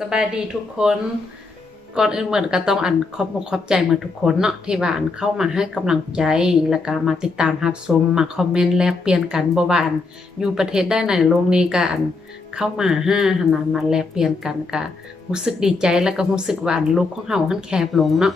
สบายดีทุกคนก่อนอื่นเหมือนก็ต้องอันขอบอกขอบใจเหมือนทุกคนเนาะที่ว่าอันเข้ามาให้กำลังใจแล้วก็มาติดตามรับชมมาคอมเมนต์แลกเปลี่ยนกันบ่ว่าอันอยู่ประเทศได้ไหนโลกนี้ก็อันเข้ามาห้าหันนะมาแลกเปลี่ยนกันก็รู้สึกดีใจแล้วก็รู้สึกว่าอันลูกของเฮาหันแคบลงเนาะ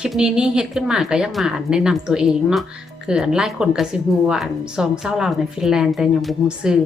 คลิปนี้นี่เฮ็ดขึ้นมาก็ยากมาอันแนะนำตัวเองเนาะคืออันหลายคนก็สิฮู้ว่าอันซองเศร้าลาในฟินแลนด์แต่ยังบ่ฮู้ชื่อ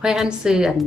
ค่อยอันซื้ออัน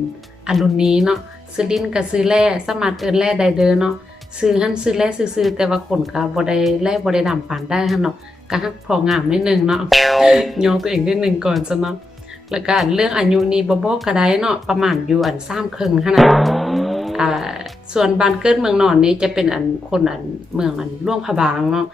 อันรุ่นนี้เนาะซื้อดินก็ซื้อแร่สามารถเอิ้นแร่ได้เด้อเนาะซื้อหั่นซื้อแร่ซื้อๆแต่ว่าคนก็บ่ได้แร่บ่ได้ดำปานได้หั่นเนาะก็ฮักพองามนิดนึงเนาะยองตัวเองนิดนึงก่อนซะเนาะแล้วก็อันเรื่องอายุนี่บ่บอกก็ได้เนาะประมาณอยู่อัน3ครึ่งหั่นน่ะอ่าส่วนบ้านเกิดเมืองนอนนี่จะเป็นอันคนอันเมืองอันหลวงพระบางเนาะ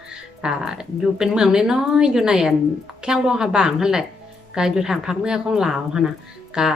อ่าอยู่เป็นเมืองน้อยๆอยู่ในอันแข้งหลวงพระบางหั่นแหละก็อยู่ทางภาคเหนือของลาวหั่นน่ะก็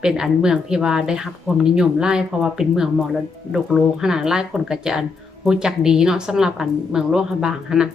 เป็นอันเมืองที่ว่าได้รับความนิยมหลายเพราะว่าเป็นเมืองมรดกโลกขนาดหลายคนก็จะอันรู้จักดีเนาะสำหรับอันเมืองหลวงพระบางหั่นะ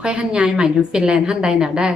ค่อยหันย้ายใหมาอยู่ฟินแลนด์หันใดแนวได้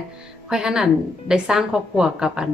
ค่อยหันอันได้สร้างครอบครัวกับอัน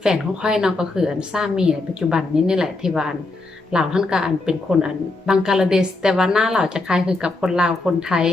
แฟนของค่อยเนาะก็คืออันสามีในปัจจุบันนี้นี่แหละที่ว่าอันลาวท่านก็อันเป็นคนอันบังกลาเทศแต่ว่าหน้าเราจะคล้ายคือกับคนลาวคนไทย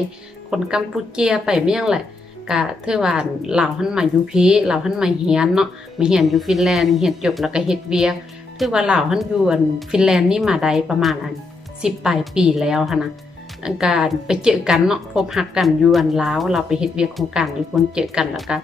คนกัมพูเจียไปเมี่ยงแหละ ก็ถือว่าอันลาท่านมาอยู่พีลาท่านมาเฮียนเนาะมาเฮียนอยู่ฟินแลนด์เฮียนจบแล้วก็เฮ็ดเวียกถือว่าลาท่านอยู่อันฟินแลนด์นี่มาได้ประมาณอัน10ปลายปีแล้วหันนะอันการไปเจอกันเนาะพบฮักกันอยู่อันลาวเราไปเฮ็ดเวียกของกลางอยู่คนเจอกันแล้วก็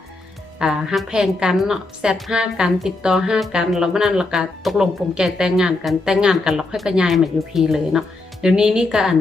อ่าฮักแพงกันเนาะแซดห้ากันติดต่อห้ากันแล้วมื้อนั้นแล้วก็ตกลงปลงใจแต่งงานกันแต่งงานกันแล้วค่อยก็ย้ายมาอยู่พีเลยเนาะเดี๋ยวนี้นี่ก็อัน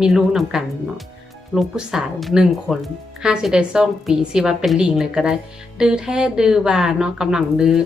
มีลูกนํกันเนาะ ลูกผู้ชายหนึ่งคนห้าสิได้สองปีสิว่าเป็นลิงเลยก็ได้ ดื้อแท้ดื้อว่าเนาะกำลังดื้อ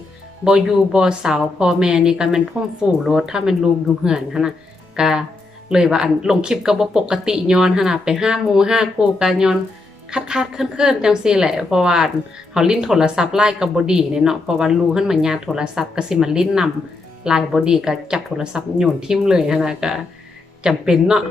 บอยู่บ่เสาพ่อแม่นี่ก็ม่นพ่มฝูรถถ้าม่นลูกอยู่เหือนหั่นะก็เลยว่าอันลงคลิปก็บ่ปกติย้อนหั่นะไปห้ามูห้าคู่ก็ย้อนคัดๆเคินๆจังซี่แหละเพราะว่าเฮาลิ้นโทรศัพท์ไล่ก็บ่ดีเนี่ยเนาะเพราะว่ารู้หั่นมันญาโทรศัพท์ก็สิมาลิ้นนำไล่บ่ดีก็จับโทรศัพท์โยนทิ่มเลยหั่นะก็จำเป็นเนาะ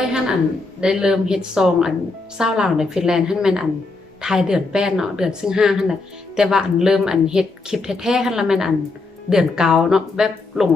ค่อยหั่นอันได้เริ่มเฮ็ดซองอันซาวลาวในฟินแลนด์หั่นแม่นอันทายเดือนแปดเนาะเดือนสิงห้าหั่นน่ะแต่ว่าอันเริ่มอันเฮ็ดคลิปแท้ๆหั่นละแม่นอันเดือนเกาเนาะแบบลง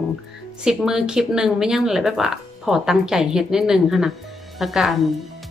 สิบมือคลิปหนึ่งไม่ยังอะไรแบบว่าพอตั้งใจเฮ็ดนิดนึงค่ะนะแล้วก็อัน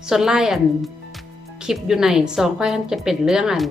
ส่วนไล่อันคลิปอยู่ในซองค่อยอันจะเป็นเรื่องอัน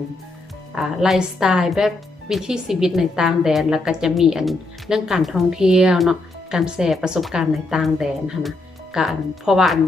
อ่าไลฟ์สไตล์แบบวิถีชีวิตในต่างแดน แล้วก็จะมีอันเรื่องการท่องเที่ยวเนาะการแชร์ประสบการณ์ในต่างแดนค่ะนะ ก็อันเพราะว่าอัน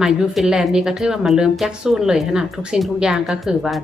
มาอยู่ฟินแลนด์นี่ก็ถือว่ามาเริ่มจากศูนย์เลยค่ะนะทุกสิ่งทุกอย่างก็คือว่า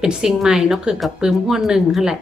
เป็นสิ่งใหม่เนาะคือกับปื้มหัวหนึ่งหั่นแหละ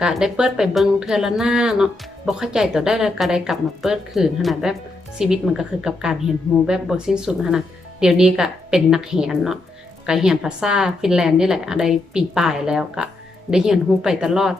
ก็ได้เปิดไปเบิงเทอละหน้าเนาะบ่เข้าใจตัวได้แล้วก็ได้กลับมาเปิดคืนขนาดแบบชีวิตมันก็คือกับการเรียนรู้แบบบ่สิ้นสุดขนาดเดี๋ยวนี้ก็เป็นนักเรียนเนาะก็เรียนภาษาฟินแลนด์นี่แหละได้ปีปลายแล้วก็ได้เรียนรู้ไปตลอด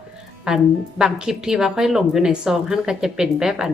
อันบางคลิปที่ว่าค่อยลงอยู่ในซองท่านก็จะเป็นแบบอัน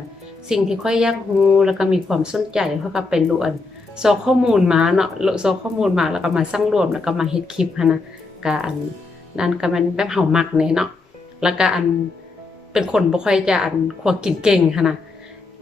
สิ่งที่ค่อยยากรู้แล้วก็มีความสนใจเขาก็เป็นรู้อันซอกข้อมูลมาเนาะซอกข้อมูลมาแล้วก็มาสร้างรวมแล้วก็มาเฮ็ดคลิปหันะก็อันนั้นก็มันแบบเฮามักแน่เนาะแล้วก็อันเป็นคนบ่ค่อยจะอันขวกินเก่งค่ะนะ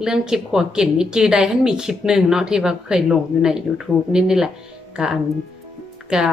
เรื่องคลิปขวกินนี่จือใดท่านมีคลิปหนึ่งเนาะที่ว่าเคยลงอยู่ใน YouTube นี่นี่แหละก็อันก็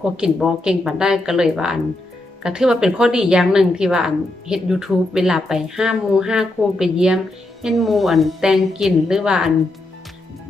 ขวกินบ่เก่งปานได้ก็เลยว่าอัน ก็ถือว่าเป็นข้อดีอย่างหนึ่งที่ว่าอันเฮ็ด YouTube เวลาไป5หมู่5คู่ไปเยี่ยมเห็นมู่อันแต่งกินหรือว่าอัน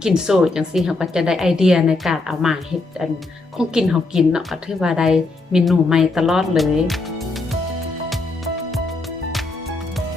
กินโซจังซี่เขาก็จะได้ไอเดียในการเอามาเฮ็ดอันของกินเฮากินเนาะก็ถือว่าได้เมนูใหม่ตลอดเลย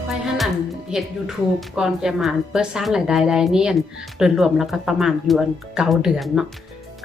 ค่อยหันอันเฮ็ด YouTube ก่อนจะมาเปิดสร้างรายได้ได้นี่อันโดยรวมแล้วก็ประมาณอยู่อันเก้าเดือนเนาะ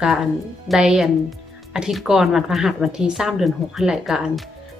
ก็อันได้อัน อาทิตย์ก่อนวันพฤหัสวันที่3เดือน6หั่นแหลกัน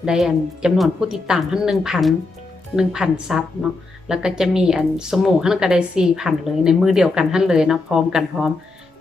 ได้อันจำนวนผู้ติดตามหัน1,000 1,000ซับเนาะแล้วก็จะมีอันสมูหันก็ได้4,000เลยในมือเดียวกันหันเลยเนาะพร้อมกันพร้อม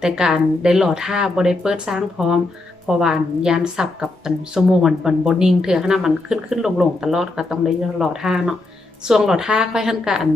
แต่การได้รอท่าบ่ได้เปิดสร้างพร้อมพราะว่าอันยานสับกับอันสมูมันมันบนิ่งเทื่อหันน่ะมันขึ้นขึ้นลงลงตลอดก็ต้องได้รอท่าเนาะส่วนหลอท่าค่อยหันกอัน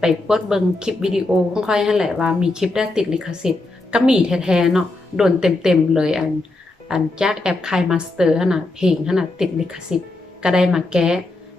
ไปเปิดเบิงคลิปวิดีโอของค่อยหันแหละว่ามีคลิปได้ติดลิขสิทธิ์ก็มีแท้ๆเนาะโดนเต็มๆเลยอัน อันจากแอปคายมาสเตอร์หั่นน่ะเพลงหั่นน่ะติดลิขสิทธิ์ก็ได้มาแก้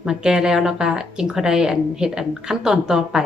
มาแก้แล้วแล้วก็จึงเขาได้อันเฮ็ดอันขั้นตอนต่อไป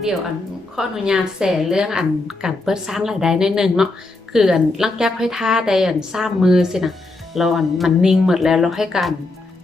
เดี๋ยวอันข้ออนุญาตแชร์เรื่องอันการเปิดสร้างรายได้หนิดนึงเนาะคืออันลังแก้ค่อยท่าได้อันซ้ำมือสินะเราอันมันนิ่งหมดแล้วเราให้กัน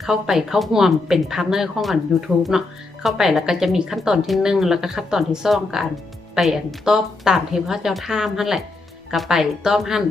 เข้าไปเข้าห่วมเป็นพาร์ทเนอร์ของอัน YouTube เนาะเข้าไปแล้วก็จะมีขั้นตอนที่หนึ่งแล้วก็ขั้นตอนที่สองก็อัน ไปอันตอบตามที่พระเจ้าท่ามหั่นแหละก็ไปตอบหั่น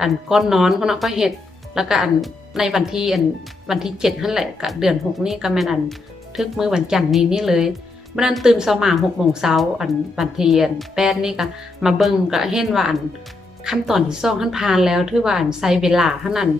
อันก้อนนอนก็เนาะก็เฮ็ดแล้วก็อันในวันที่อันวันที่7หั่นแหละก็เดือนหกนี่ก็แม่นอันทึกมือวันจันทร์นี้นี่เลยเมื่อนั้นตื่นเช้ามา6โมงเช้าอันวันที่อันแปดนี่ก็มาเบิ่งก็เห็นว่าอันขั้นตอนที่2หั่นผ่านแล้วถือว่าอันใช้เวลาหั่นนั้น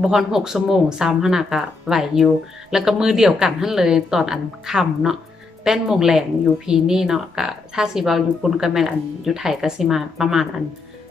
บ่ฮอด6ชั่วโมงซ้ำหั่นน่ะก็ไหวอยู่ แล้วก็มือเดียวกันหั่นเลยตอนอันคำเนาะ แป้นโมงแหลงอยู่พีนี่เนาะก็ถ้าสิเว้าอยู่ปุ่นก็แม่นอันอยู่ไทยก็สิมาประมาณอัน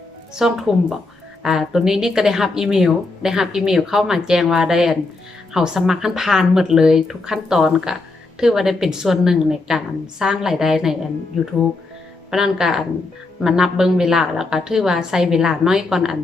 2ทุ่มบ่อ่าตัวนี้นี่ก็ได้รับอีเมล ได้รับอีเมลเข้ามาแจ้งว่าได้อันเฮาสมัครขั้นผ่านหมดเลย ทุกขั้นตอนก็ถือว่าได้เป็นส่วนหนึ่งในการสร้างรายได้ในอัน YouTube เพราะนั้นก็อันมานับเบิ่งเวลาแล้วก็ถือว่าใช้เวลาน้อยกว่าอัน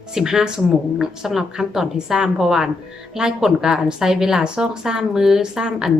15ชั่วโมงเนาะสำหรับขั้นตอนที่3เพราะว่าอันหลายคนก็อันใช้เวลา2 3มื้อ3อัน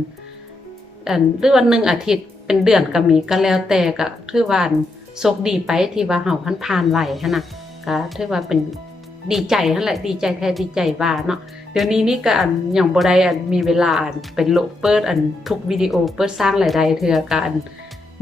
อันหรือว่า1อาทิตย์เป็นเดือนก็มีก็แล้วแต่ก็ถือว่าอันโชคดีไปที่ว่าเฮาคันผ่านไหวหันน่ะก็ถือว่าเป็นดีใจนั่นแหละดีใจแท้ดีใจว่าเนาะเดี๋ยวนี้นี่ก็อันยังบ่ได้อันมีเวลาอันเป็นโลเปิดอันทุกวิดีโอเปิดสร้างรายได้เทื่อก็อัน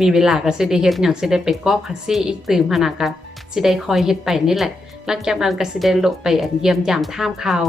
มีเวลาก็สิได้เฮ็ดหยังสิได้ไปกอบภาษีอีกตื่มหนน่ะก็สิได้คอยเฮ็ดไปนี่แหละหลังจากนั้นก็สิได้โลไปอันเยี่ยมยามท่ามข่าว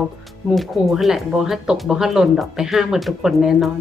หมู่ครูหั่นแหละบ่ให้ตกบ่ให้หล่นดอกไปห้าหมดทุกคนแน่นอน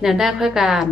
แนวได้ค่อยการ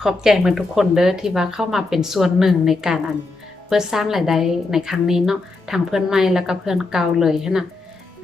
ขอบใจเหมือนทุกคนเด้อที่ว่าเข้ามาเป็นส่วนหนึ่งในการอัน เพื่อสร้างรายได้ในครั้งนี้เนาะทั้งเพื่อนใหม่แล้วก็เพื่อนเก่าเลยฮะนะ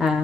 อ่า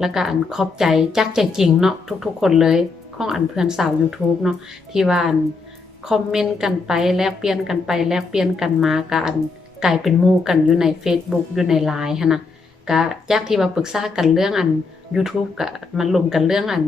แล้วก็อันขอบใจจักใจจริงเนาะทุกๆ คนเลยของอันเพื่อนสาว YouTube เนาะที่ว่าอันคอมเมนต์กันไปแลกเปลี่ยนกันไปแลกเปลี่ยนกันมาก็อันกลายเป็นมู่กันอยู่ใน Facebook อยู่ใน LINE ฮะนะก็จากที่ว่าปรึกษากันเรื่องอัน YouTube ก็มาลงกันเรื่องอัน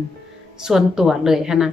ส่วนตัวเลยฮะนะ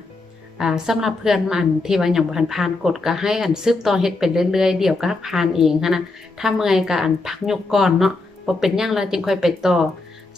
อ่าสำหรับเพื่อนมันที่ว่ายังบ่ทันผ่านกฎก็ให้อันซึบต่อเฮ็ดไปเรื่อยๆเดี๋ยวก็ผ่านเองหันนะถ้าเมื่อยก็อันพักยกก่อนเนาะบ่เป็นหยังแล้วจึงค่อยไปต่อ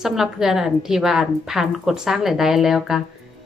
สำหรับเพื่อนอันที่ว่าอันผ่านกฎสร้างรายได้แล้วก็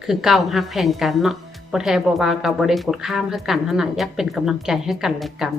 คือเก่าฮักแพงกันเนาะบ่แท้บ่ว่าก็บ่ได้กดข้ามคือกันหั่นน่ะอยากเป็นกำลังใจให้กันและกัน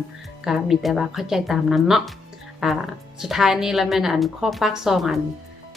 ก็มีแต่ว่าเข้าใจตามนั้นเนาะอ่าสุดท้ายนี้แล้วแม่นอันข้อฝากซองอัน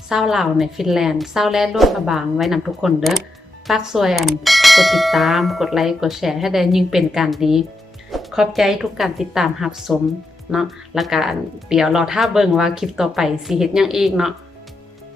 เศร้าเหล่าในฟินแลนด์เศร้าแลนด์ร่วมกระบางไว้นำทุกคนเด้อฝากซวยอัน กดติดตาม กดไลค์ กดแชร์ให้ได้ยิ่งเป็นการดี ขอบใจทุกการติดตามหับสมเนาะแล้วก็อันเดี๋ยวรอท่าเบิ่งว่าคลิปต่อไปสิเฮ็ดยังอีกเนาะ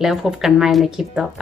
แล้วพบกันใหม่ในคลิปต่อไป